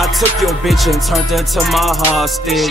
I took your bitch and turned her to my hostage.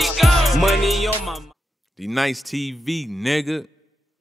Money on my. DNiCE TV, nigga.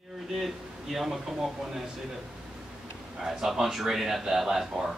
You ever did? Yeah, I'm gonna come off on that and say that. Alright, so I'll punch your rating at that last bar.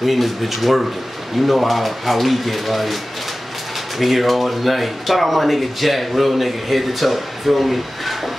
We in this bitch working. You know how, how we get, like, we here all the night. Shout out my nigga Jack, real nigga, head to toe. Feel me?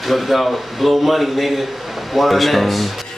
Look out, blow money, nigga. One That's next.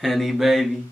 Henny, baby.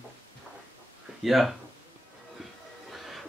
Yeah.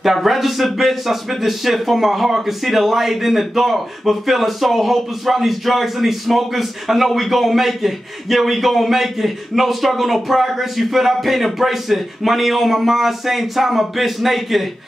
That registered bitch, I spit this shit from my heart. Can see the light in the dark, but feeling so hopeless around these drugs and these smokers. I know we gon' make it. Yeah, we gon' make it. No struggle, no progress. You feel that pain, embrace it. Money on my mind, same time, a bitch naked.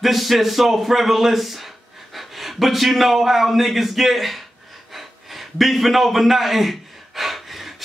This shit so frivolous. But you know how niggas get. Beefing over nothing.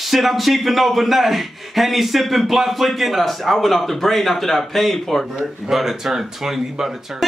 Shit, I'm cheaping over nothing. And he sipping blunt flicking. I, I went off the brain after that pain part. You about to turn 20, you about to turn.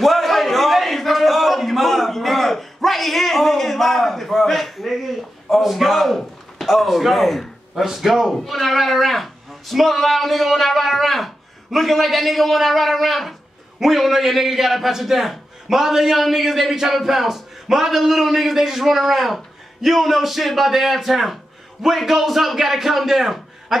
What? Oh, my, bro. Right here, Oh, nigga. my, live at the bro. vet, nigga. Oh, Let's my. go. Oh, Let's go. man. Let's go. When I ride around. Small loud nigga when I ride around. Looking like that nigga when I ride around. We don't know your nigga gotta patch it down. My other young niggas, they be chopping pounds. My other little niggas, they just run around. You don't know shit about the out of town. Weight goes up, gotta come down. I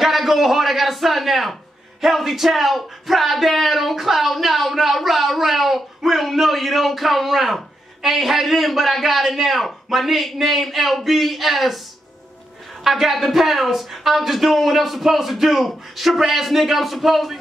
gotta go hard, I got a son now. Healthy child, proud dad on cloud now, now ride around. We don't know you don't come around. Ain't had it in, but I got it now. My nickname LBS. I got the pounds. I'm just doing what I'm supposed to do. Stripper ass nigga, I'm supposed to.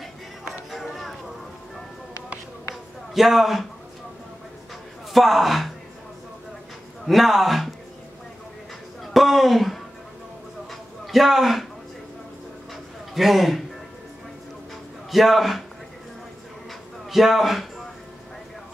Yeah. Five. Nah. Boom. Yeah. Bam. Yeah. Yeah.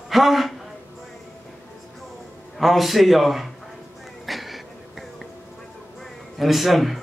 Huh? I don't see y'all. In the center.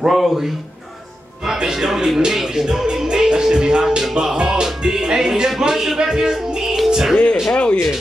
Rolly. Bitch, don't get naked. That should be hot. But hard dick. Hey, is that bunch back here? Yeah, hell yeah.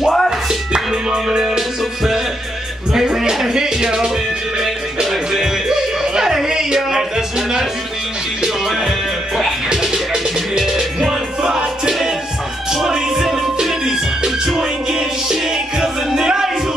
What? Hey, we gotta hit, yo. We gotta hit. That's One, five, tens, twenties, and infinities. But you ain't getting too.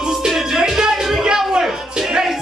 Hey, we got one. Hey,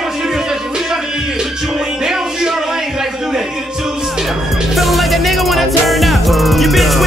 you studio session. We you. You they don't see our lanes. Let's do that. Feeling like a nigga when I turn up. Your bitch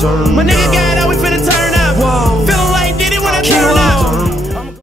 turn. My nigga got